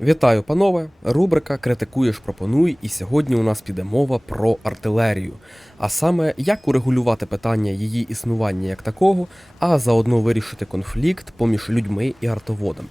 Вітаю, панове! Рубрика Критикуєш, пропонуй, і сьогодні у нас піде мова про артилерію, а саме як урегулювати питання її існування як такого, а заодно вирішити конфлікт поміж людьми і артоводами.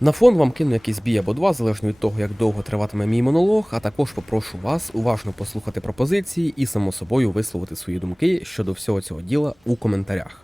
На фон вам кину якийсь бій або два, залежно від того, як довго триватиме мій монолог, а також попрошу вас уважно послухати пропозиції і само собою висловити свої думки щодо всього цього діла у коментарях.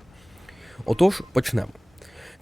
Отож, почнемо.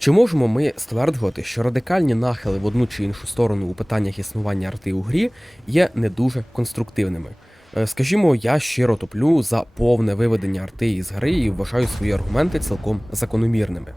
Чи можемо ми стверджувати, що радикальні нахили в одну чи іншу сторону у питаннях існування арти у грі є не дуже конструктивними? Е, Скажімо, я щиро топлю за повне виведення арти із гри і вважаю свої аргументи цілком закономірними.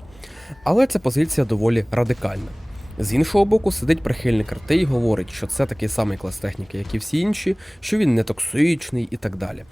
Але ця позиція доволі радикальна. З іншого боку, сидить прихильник арти і говорить, що це такий самий клас техніки, як і всі інші, що він не токсичний і так далі.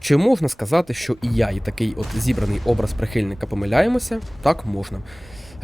Чи можна сказати, що і я, і такий от зібраний образ прихильника помиляємося? Так можна.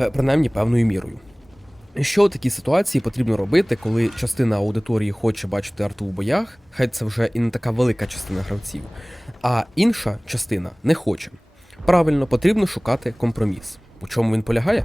Е, принаймні певною мірою. Що у такій ситуації потрібно робити, коли частина аудиторії хоче бачити арту у боях, хай це вже і не така велика частина гравців, а інша частина не хоче. Правильно, потрібно шукати компроміс. У чому він полягає?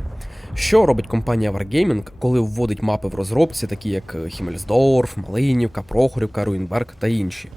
Що робить компанія Wargaming, коли вводить мапи в розробці, такі як Хімельсдорф, Малинівка, Прохорівка, Руїнберг та інші?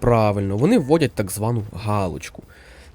Правильно, вони вводять так звану галочку.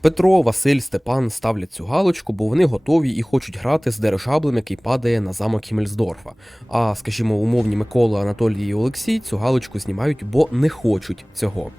Петро, Василь, Степан ставлять цю галочку, бо вони готові і хочуть грати з дирижаблем, який падає на замок Хімельсдорфа. А, скажімо, умовні Микола, Анатолій і Олексій цю галочку знімають, бо не хочуть цього.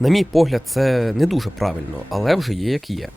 На мій погляд, це не дуже правильно, але вже є як є.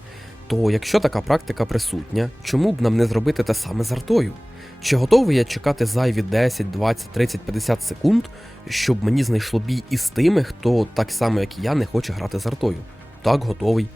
То якщо така практика присутня, чому б нам не зробити те саме з артою? Чи готовий я чекати зайві 10, 20, 30, 50 секунд, щоб мені знайшло бій із тими, хто так само, як і я, не хоче грати з артою? Так, готовий.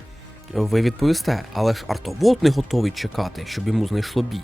Ви відповісте, але ж артовод не готовий чекати, щоб йому знайшло бій.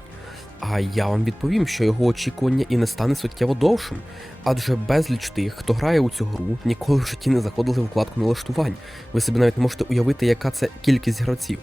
А я вам відповім, що його очікування і не стане суттєво довшим, адже безліч тих, хто грає у цю гру, ніколи в житті не заходили в вкладку налаштувань. Ви собі навіть не можете уявити, яка це кількість гравців.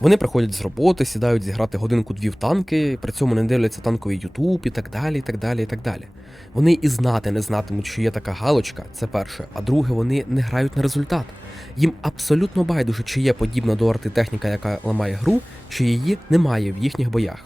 Вони приходять з роботи, сідають зіграти годинку-дві в танки, при цьому не дивляться танковий Ютуб і так далі, і так далі, і так далі. Вони і знати не знатимуть, що є така галочка, це перше. А друге, вони не грають на результат. Їм абсолютно байдуже, чи є подібна до арти техніка, яка ламає гру, чи її немає в їхніх боях.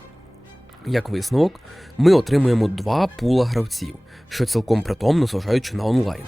Як висновок, ми отримуємо два пула гравців, що цілком притомно, зважаючи на онлайн.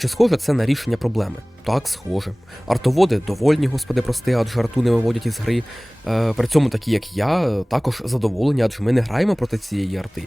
Чи схоже це на рішення проблеми? Так, схоже. Артоводи довольні, господи, прости, адже арту не виводять із гри. Е, при цьому такі, як я, також задоволені, адже ми не граємо проти цієї арти.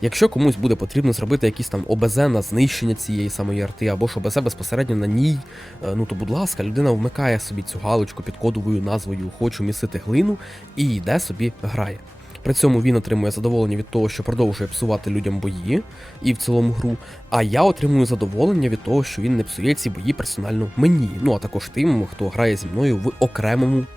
Якщо комусь буде потрібно зробити якісь там ОБЗ на знищення цієї самої арти, або ж ОБЗ безпосередньо на ній, е, ну то будь ласка, людина вмикає собі цю галочку під кодовою назвою Хочу місити глину і йде собі грає. При цьому він отримує задоволення від того, що продовжує псувати людям бої і в цілому гру. А я отримую задоволення від того, що він не псує ці бої персонально мені. Ну а також тим, хто грає зі мною в окремому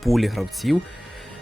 пулі гравців,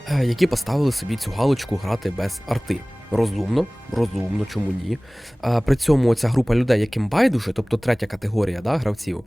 е, які поставили собі цю галочку грати без арти. Розумно, розумно, чому ні. А при цьому ця група людей, яким байдуже, тобто третя категорія да, гравців,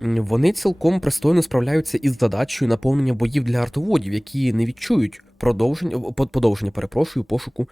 вони цілком пристойно справляються із задачею наповнення боїв для артоводів, які не відчують продовження, по- подовження, перепрошую, пошуку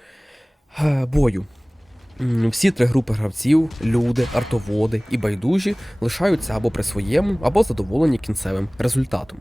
е, бою. Всі три групи гравців, люди, артоводи і байдужі лишаються або при своєму, або задоволені кінцевим результатом.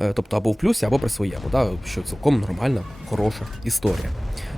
Е, Тобто або в плюсі, або при своєму, да, що цілком нормальна, хороша історія.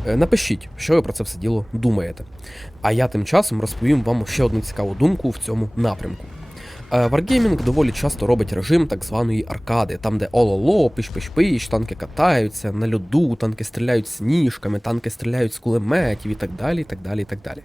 Е, Напишіть, що ви про це все діло думаєте. А я тим часом розповім вам ще одну цікаву думку в цьому напрямку. Е, Wargaming доволі часто робить режим так званої аркади, там де ололо, пиш-пиш-пиш, танки катаються на льоду, танки стріляють сніжками, танки стріляють з кулеметів і так далі. і так далі, і так далі.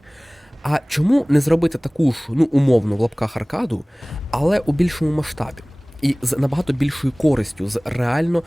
А чому не зробити таку ж, ну умовно, в лапках аркаду, але у більшому масштабі? І з набагато більшою користю, з реально, е,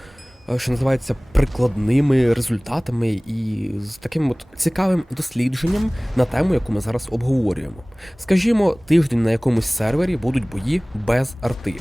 що називається, прикладними результатами і з таким от цікавим дослідженням на тему, яку ми зараз обговорюємо. Скажімо, тиждень на якомусь сервері будуть бої без арти.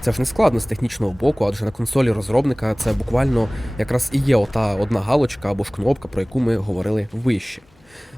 Це ж не складно з технічного боку, адже на консолі розробника це буквально якраз і є ота одна галочка або ж кнопка, про яку ми говорили вище.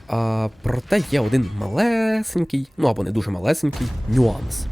А, проте є один малесенький, ну або не дуже малесенький нюанс.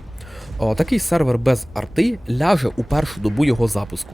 О, такий сервер без арти ляже у першу добу його запуску.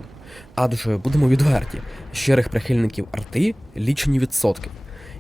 Адже будемо відверті, щирих прихильників арти лічені відсотки.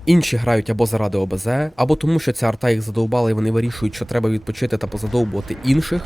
Інші грають або заради ОБЗ, або тому, що ця арта їх задовбала, і вони вирішують, що треба відпочити та позадовбувати інших.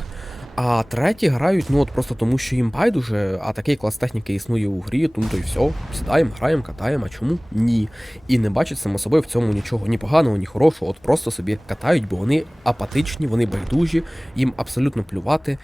А треті грають, ну от просто тому, що їм байдуже, а такий клас техніки існує у грі, тому то й все. Сідаємо, граємо, катаємо, а чому? Ні. І не бачать само собою в цьому нічого ні поганого, ні хорошого, от просто собі катають, бо вони апатичні, вони байдужі, їм абсолютно плювати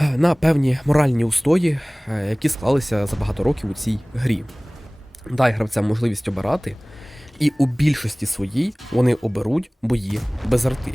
на певні моральні устої, е, які склалися за багато років у цій грі. Дай гравцям можливість обирати, і у більшості своїй вони оберуть бої без арти.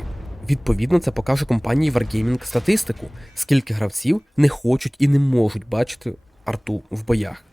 Відповідно, це покаже компанії Wargaming статистику, скільки гравців не хочуть і не можуть бачити арту в боях.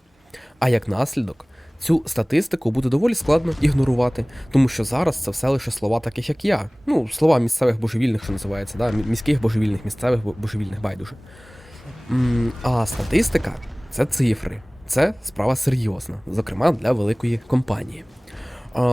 А як наслідок, цю статистику буде доволі складно ігнорувати, тому що зараз це все лише слова таких, як я. Ну, слова місцевих божевільних, що називається, да? міських божевільних, місцевих божевільних байдуже. А статистика це цифри. Це справа серйозна, зокрема для великої компанії.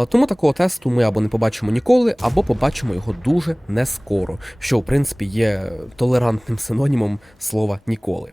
Тому такого тесту ми або не побачимо ніколи, або побачимо його дуже нескоро, що в принципі є толерантним синонімом слова ніколи.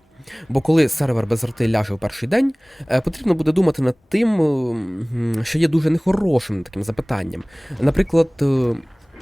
Бо коли сервер без арти ляже в перший день, е, потрібно буде думати над тим, е, що є дуже нехорошим таким запитанням. Наприклад, е,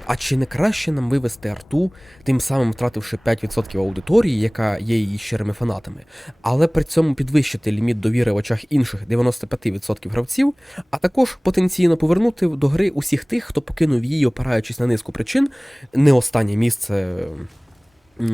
а чи не краще нам вивести арту, тим самим втративши 5% аудиторії, яка є її щирими фанатами, але при цьому підвищити ліміт довіри в очах інших 95% гравців, а також потенційно повернути до гри усіх тих, хто покинув її, опираючись на низку причин, не останнє місце.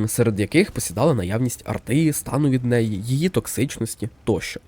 Серед яких посідала наявність арти, стану від неї, її токсичності тощо.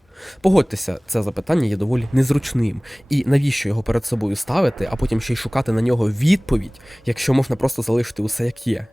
Погодьтеся, це запитання є доволі незручним, і навіщо його перед собою ставити, а потім ще й шукати на нього відповідь, якщо можна просто залишити усе як є.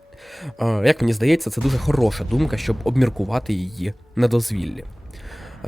Е, Як мені здається, це дуже хороша думка, щоб обміркувати її на дозвіллі.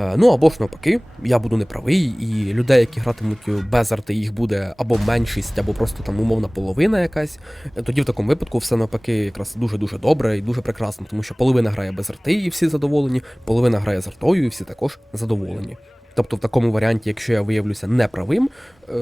Е, Ну або ж навпаки, я буду неправий, і людей, які гратимуть без арти, їх буде або меншість, або просто там умовна половина якась. Е, Тоді в такому випадку все навпаки якраз дуже-дуже добре і дуже прекрасно, тому що половина грає без арти, і всі задоволені, половина грає з артою, і всі також задоволені. Тобто в такому варіанті, якщо я виявлюся неправим, е,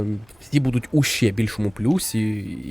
всі будуть у ще більшому плюсі,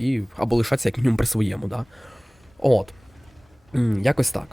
і або лишатися як мінімум при своєму, да? От. Якось так.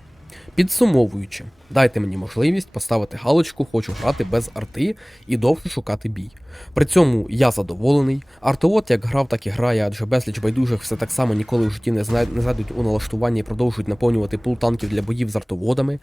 Підсумовуючи, дайте мені можливість поставити галочку Хочу грати без арти і довше шукати бій. При цьому я задоволений. Артовод як грав, так і грає, адже безліч байдужих все так само ніколи в житті не зна- не зайдуть у налаштування і продовжують наповнювати пул танків для боїв з артоводами.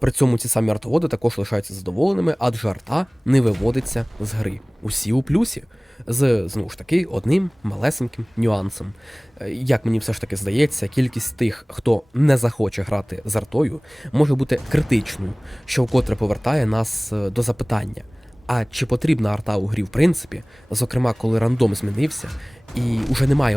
При цьому ці самі артоводи також лишаються задоволеними, адже арта не виводиться з гри. Усі у плюсі. З знову ж таки одним малесеньким нюансом. Е, Як мені все ж таки здається, кількість тих, хто не захоче грати з артою, може бути критичною, що вкотре повертає нас е, до запитання: а чи потрібна арта у грі в принципі, зокрема, коли рандом змінився, і уже немає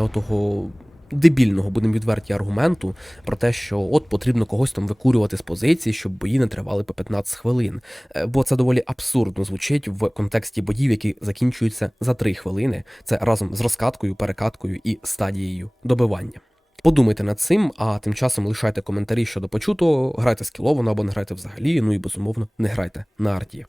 отого дебільного, будемо відверті, аргументу про те, що от потрібно когось там викурювати з позиції, щоб бої не тривали по 15 хвилин. Е, Бо це доволі абсурдно звучить в контексті боїв, які закінчуються за 3 хвилини. Це разом з розкаткою, перекаткою і стадією добивання. Подумайте над цим, а тим часом лишайте коментарі щодо почутого, грайте скіловано або не грайте взагалі, ну і безумовно не грайте на арті.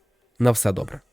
На все добре.